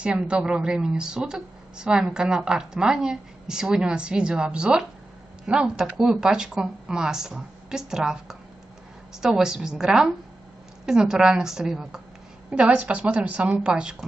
Всем доброго времени суток! С вами канал Артмания и сегодня у нас видеообзор на вот такую пачку масла. Пестравка. 180 грамм из натуральных сливок. И давайте посмотрим саму пачку.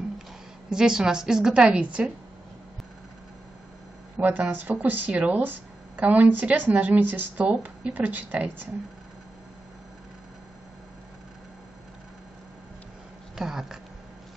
Здесь у нас изготовитель. Вот она сфокусировалась. Кому интересно, нажмите стоп и прочитайте. Так,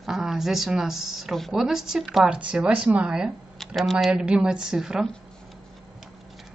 а, здесь у нас срок годности, партия восьмая, прям моя любимая цифра.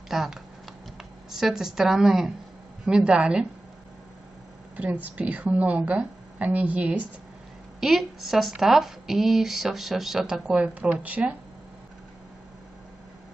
Так, с этой стороны медали, в принципе их много, они есть. И состав, и все-все-все такое прочее.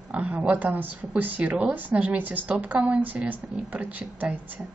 Ага, вот она сфокусировалась. Нажмите стоп, кому интересно, и прочитайте.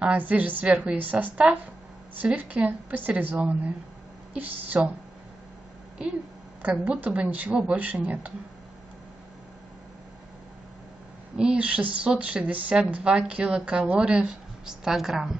А здесь же сверху есть состав, сливки пастеризованные. И все. И как будто бы ничего больше нету. И 662 килокалорий в 100 грамм.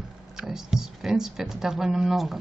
То есть, в принципе, это довольно много.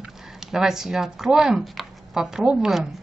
Давайте ее откроем, попробуем.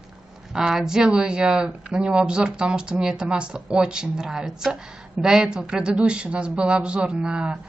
А, делаю я на него обзор, потому что мне это масло очень нравится. До этого предыдущий у нас был обзор на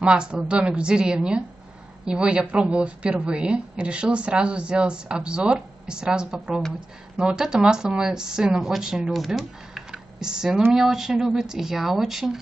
масло «Домик в деревне». Его я пробовала впервые и решила сразу сделать обзор и сразу попробовать. Но вот это масло мы с сыном очень любим. И сын у меня очень любит, и я очень.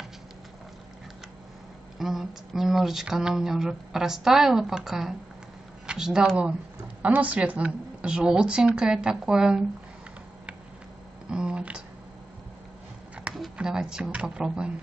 Вот. Немножечко оно у меня уже растаяло, пока ждало. Оно светло-желтенькое такое. Вот. Давайте его попробуем.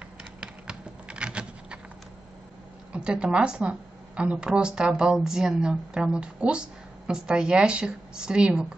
Вот это масло оно просто обалденное. Прям вот вкус настоящих сливок.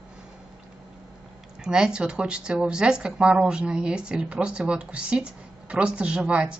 Знаете, вот хочется его взять, как мороженое есть, или просто его откусить, просто жевать.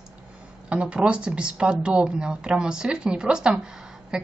Оно просто бесподобное. Вот прям вот сливки не просто там, как,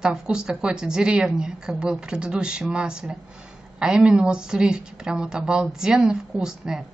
там вкус какой-то деревни, как был в предыдущем масле, а именно вот сливки, прям вот обалденно вкусные.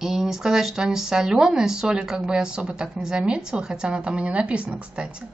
И не сказать, что они соленые, соли как бы я особо так не заметила, хотя она там и не написана, кстати.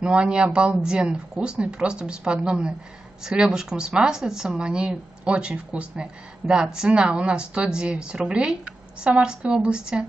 Но они обалденно вкусные, просто бесподобные. С хлебушком с маслицем они очень вкусные. Да, цена у нас 109 рублей в Самарской области.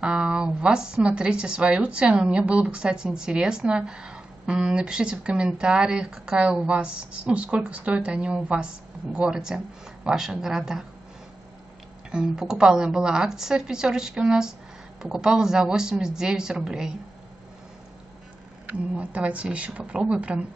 А у вас смотрите свою цену. Мне было бы, кстати, интересно. Напишите в комментариях, какая у вас, ну, сколько стоят они у вас в городе, в ваших городах. Покупала я была акция в пятерочке у нас. Покупала за 89 рублей. Вот, давайте еще попробую. Прям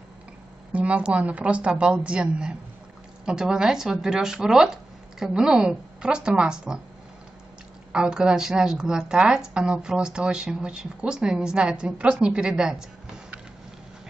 не могу, оно просто обалденное. Вот его, знаете, вот берешь в рот, как бы, ну, просто масло. А вот когда начинаешь глотать, оно просто очень-очень вкусное. Не знаю, это просто не передать.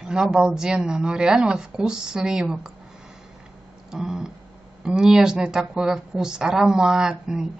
Оно обалденное, оно реально вот вкус сливок нежный такой вкус, ароматный.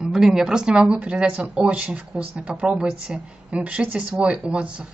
Блин, я просто не могу передать, он очень вкусный. Попробуйте и напишите свой отзыв.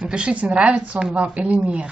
Напишите, нравится он вам или нет.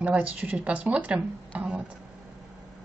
Давайте чуть-чуть посмотрим. А вот.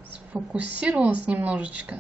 Сфокусировалась немножечко.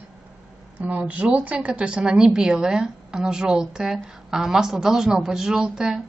Она вот желтенькая, то есть она не белая, она желтая. А масло должно быть желтое.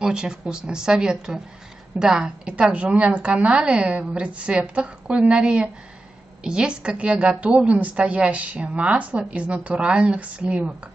Очень вкусное, советую. Да, и также у меня на канале в рецептах кулинария есть, как я готовлю настоящее масло из натуральных сливок.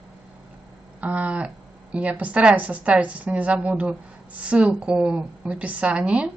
А, я постараюсь оставить, если не забуду, ссылку в описании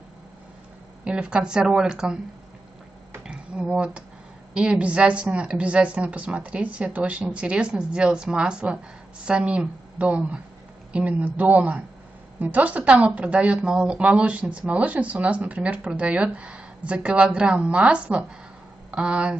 или в конце ролика. Вот. И обязательно, обязательно посмотрите. Это очень интересно сделать масло самим дома. Именно дома. Не то, что там вот продает молочница. Молочница у нас, например, продает за килограмм масла. А,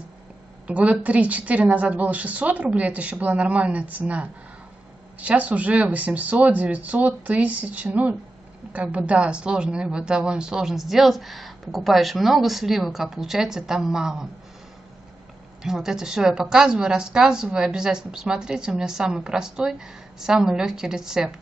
года 3-4 назад было 600 рублей, это еще была нормальная цена. Сейчас уже 800, 900, 1000. Ну, как бы да, сложно, его довольно сложно сделать. Покупаешь много сливок, а получается там мало. Вот это все я показываю, рассказываю. Обязательно посмотрите. У меня самый простой, самый легкий рецепт.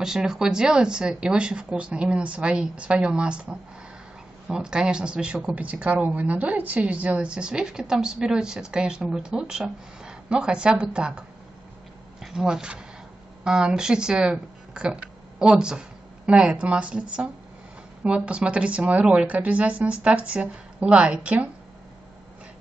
Очень легко делается и очень вкусно. Именно свои, свое масло. Вот, конечно, если еще купите корову и надуете ее, сделаете сливки, там соберете, это, конечно, будет лучше. Но хотя бы так. Вот. А, напишите отзыв на это маслице. Вот, посмотрите мой ролик обязательно, ставьте лайки.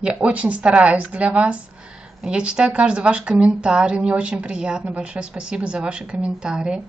Я очень стараюсь для вас. Я читаю каждый ваш комментарий, мне очень приятно. Большое спасибо за ваши комментарии.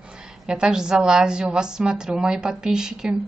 Я также залазю, вас смотрю, мои подписчики.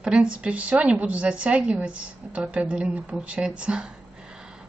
В принципе, все, не буду затягивать, а то опять длинный получается.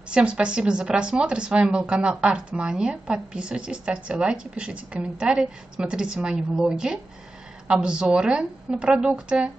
Всем спасибо за просмотр. С вами был канал Артмания. Подписывайтесь, ставьте лайки, пишите комментарии, смотрите мои влоги, обзоры на продукты,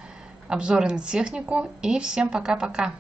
обзоры на технику. И всем пока-пока.